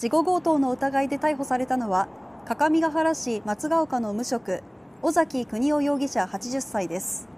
事故強盗の疑いで逮捕されたのは各務原市松ヶ丘の無職尾崎邦夫容疑者80歳です。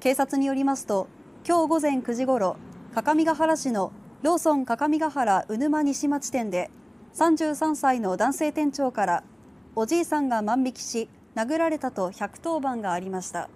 警察によりますと今日午前9時ごろ各務原市のローソン各務原鵜沼西町店で33歳の男性店長からおじいさんが万引きし殴られたと110番がありました。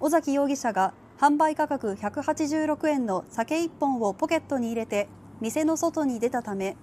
尾崎容疑者が販売価格186円の酒1本をポケットに入れて店の外に出たため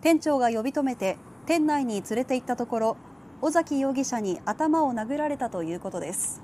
店長が呼び止めて店内に連れて行ったところ尾崎容疑者に頭を殴られたということです。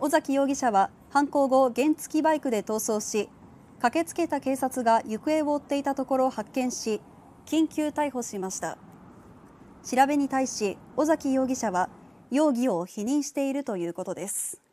尾崎容疑者は犯行後原付バイクで逃走し駆けつけた警察が行方を追っていたところを発見し緊急逮捕しました。調べに対し尾崎容疑者は容疑を否認しているということです。